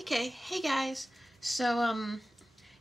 Okay, hey guys. So um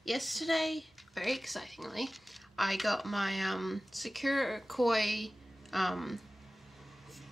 yesterday, very excitingly, I got my um Sakura Koi um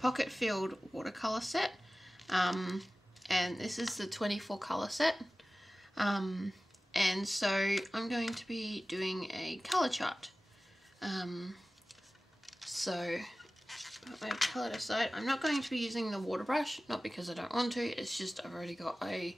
Pocket Field watercolor set. Um and this is the 24 color set. Um and so I'm going to be doing a color chart. Um so put my palette aside. I'm not going to be using the water brush, not because I don't want to, it's just I've already got a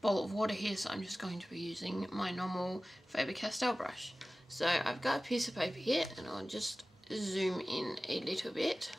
bowl of water here, so I'm just going to be using my normal Faber-Castell brush. So I've got a piece of paper here, and I'll just zoom in a little bit.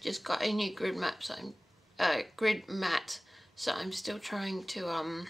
Just got a new grid map, so I'm uh, grid mat, so I'm still trying to um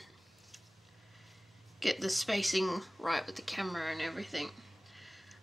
get the spacing right with the camera and everything.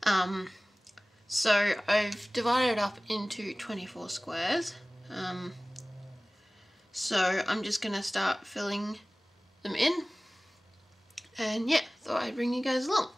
Um, so I've divided up into 24 squares. Um, so I'm just going to start filling them in. And yeah, thought I'd bring you guys along.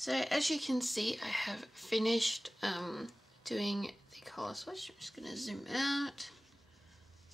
So as you can see, I have finished um, doing the color swatch. I'm just going to zoom out.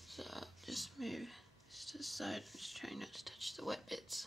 So I'll just move this to the side. I'm just trying not to touch the wet bits.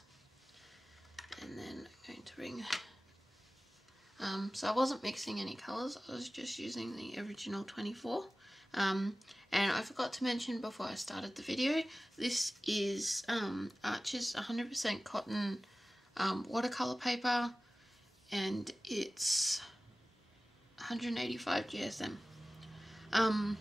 And then I'm going to bring... Um, so I wasn't mixing any colours. I was just using the original 24. Um, and I forgot to mention before I started the video, this is um, Arches 100% cotton um, watercolour paper and it's 185 GSM. Um,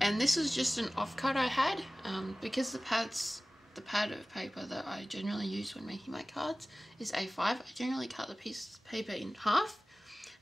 and this is just an offcut I had um, because the pads, the pad of paper that I generally use when making my cards is A5. I generally cut the piece of paper in half,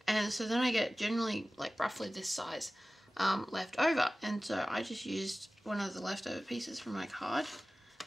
and so then I get generally like roughly this size um, left over. And so I just used one of the leftover pieces from my card.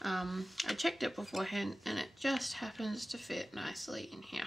Um, I checked it beforehand, and it just happens to fit nicely in here.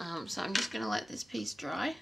Um, so I'm just going to let this piece dry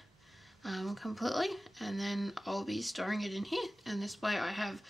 um, completely and then I'll be storing it in here. And this way I have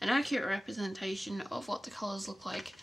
an accurate representation of what the colours look like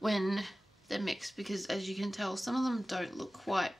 when they're mixed because as you can tell some of them don't look quite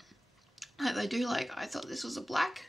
like they do. Like I thought this was a black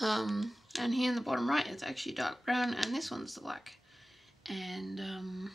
um, and here in the bottom right it's actually dark brown and this one's the black. And um,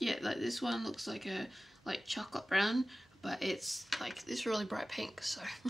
yeah like this one looks like a like chocolate brown but it's like this really bright pink so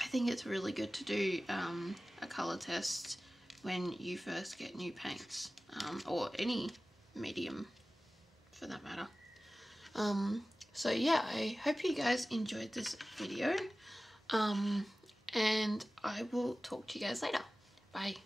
I think it's really good to do um, a colour test when you first get new paints um, or any medium for that matter. Um, so yeah, I hope you guys enjoyed this video um, and I will talk to you guys later. Bye.